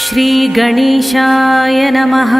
श्रीगणेशाय नमः।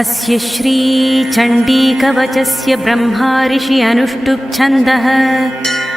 अस्य श्रीचण्डीकवचस्य ब्रह्मा ऋषि अनुष्टुप्छन्दः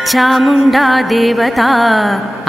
चामुण्डा देवता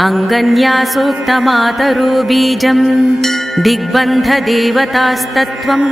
अङ्गन्यासोक्तमातरो बीजं दिग्बन्धदेवतास्तत्त्वं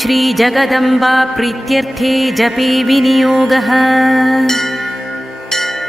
श्रीजगदम्बा प्रीत्यर्थे जपे विनियोगः।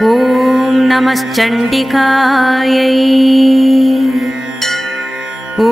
ॐ नमश्चण्डिकायै। ॐ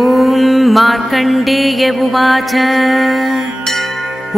मार्कण्डेय उवाच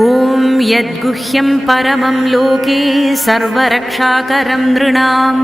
ॐ यद्गुह्यं परमं लोके सर्वरक्षाकरं नृणां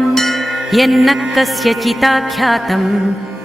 यन्न कस्यचिताख्यातं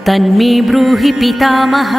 तन्मे ब्रूहि पितामह।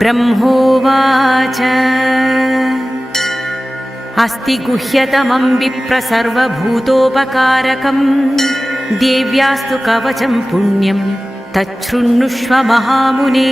ब्रह्मोवाच। अस्ति गुह्यतमं विप्र सर्वभूतोपकारकं देव्यास्तु कवचं पुण्यं तच्छृण्णुष्व महामुने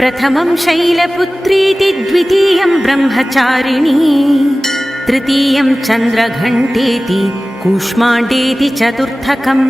प्रथमं शैलपुत्रीति द्वितीयं ब्रह्मचारिणी तृतीयं चन्द्रघण्टेति कूष्माण्डेति चतुर्थकम्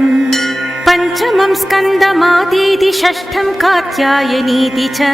पञ्चमं स्कन्दमातेति षष्ठं कात्यायनीति च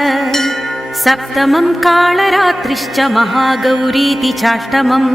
सप्तमं कालरात्रिश्च महागौरीति चाष्टमम्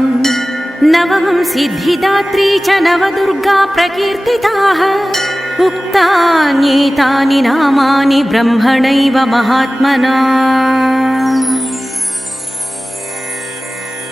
नवमं सिद्धिदात्री च नवदुर्गा प्रकीर्तिताः उक्तान्येतानि नामानि ब्रह्मणैव महात्मना।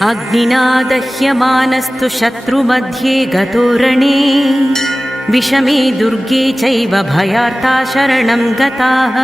अग्निना दह्यमानस्तु शत्रुमध्ये गतो रणे। विषमे दुर्गे चैव भयार्ता शरणं गताः।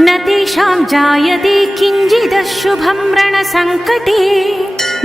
न तेषां जायते किञ्चिदशुभं रणसङ्कटे।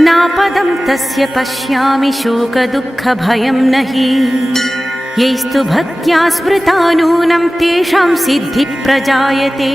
नापदं तस्य पश्यामि शोकदुःखभयं न हि यैस्तु भक्त्या स्मृता नूनं तेषां सिद्धिप्रजायते।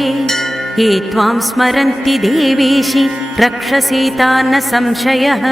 ये त्वां स्मरन्ति देवेशि रक्षसेता न संशयः।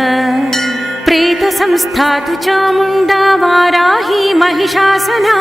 प्रेतसंस्थातु चामुण्डा वाराही महिषासना।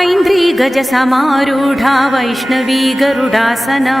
ऐन्द्री गजसमारूढा वैष्णवी गरुडासना।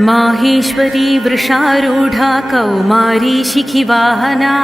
माहेश्वरी वृषारूढा कौमारी शिखिवाहना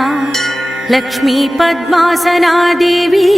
लक्ष्मी पद्मासना देवी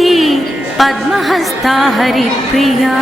पद्महस्ता हरिप्रिया।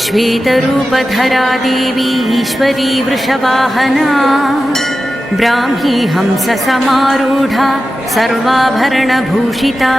श्वेतरूपधरा देवी ईश्वरी वृषवाहना ब्राह्मी हंससमारूढा सर्वाभरणभूषिता।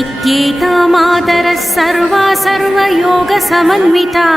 इत्येता मातरः सर्वा सर्वयोगसमन्विता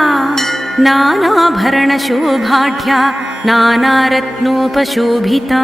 नानाभरणशोभाढ्या नानारत्नोपशोभिता।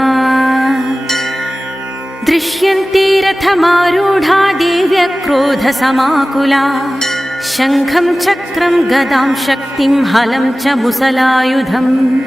दृश्यन्ते रथमारूढा देव्यक्रोधसमाकुला। शङ्खं चक्रं गदां शक्तिं हलं च मुसलायुधम्।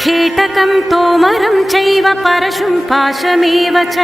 खेटकं तोमरं चैव परशुं पाशमेव च।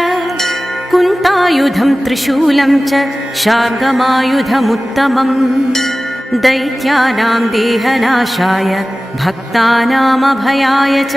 कुन्तायुधं त्रिशूलं च शार्गमायुधमुत्तमम् दैत्यानां देहनाशाय भक्तानामभयाय च।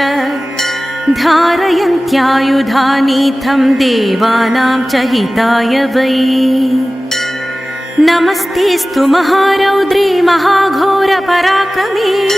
धारयन्त्यायुधानीथं देवानां च हिताय वै। नमस्तेऽस्तु महारौद्रे महाघोरपराक्रमे।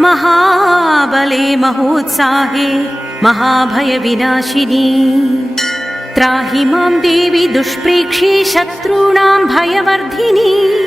महाबले महोत्साहे महाभयविनाशिनी। त्राहि मां देवि दुष्प्रेक्षे शत्रूणां भयवर्धिनी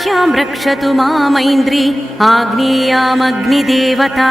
प्राच्यां रक्षतु मामैन्द्री आग्नेयामग्निदेवता।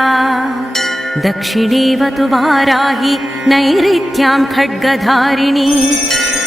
दक्षिणेव तु वाराहि नैऋत्यां खड्गधारिणी।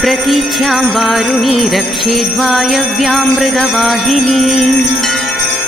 प्रतीच्यां वारुणी रक्षेद्वायव्यां मृगवाहिनी।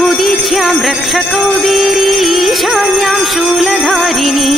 उदीच्यां रक्षकौदेरी ईशान्यां शूलधारिणी।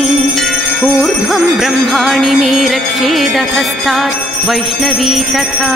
ऊर्ध्वं ब्रह्माणि मे रक्षेदधस्तात् वैष्णवी तथा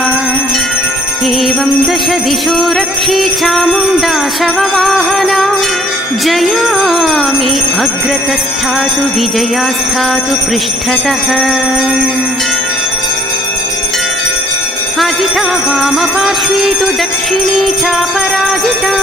एवं दश दिशो रक्षे चामुण्डा शववाहना। जया मे अग्रतस्थातु विजयास्थातु पृष्ठतः। अजिता वामपार्श्वे तु दक्षिणे चापराजिता।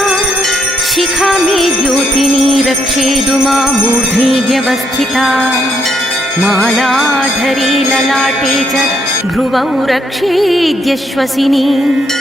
शिखा मे द्योतिनी रक्षेदु मा मूर्ध्नि व्यवस्थिता मालाधरी ललाटे च भ्रुवौ रक्षेद्यश्वसिनी